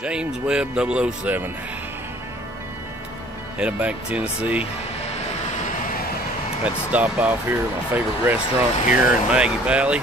James Webb 007. Headed back to Tennessee. Had to stop off here at my favorite restaurant here in Maggie Valley,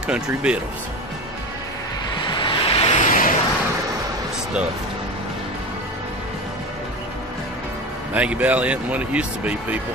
Country Vittles. Stuffed. Maggie Valley isn't what it used to be, people.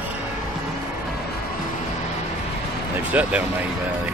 They've shut down Maggie Valley.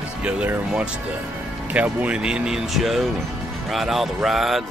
Just go there and watch the Cowboy and Indian show and ride all the rides.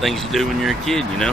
Things you do when you're a kid, you know.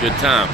Good times.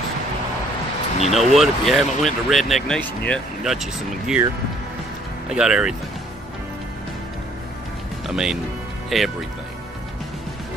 And you know what? If you haven't went to Redneck Nation yet and got you some gear, I got everything. I mean, everything.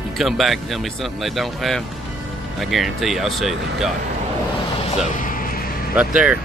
You come back and tell me something they don't have, I guarantee you, I'll show you they got it. So, right there,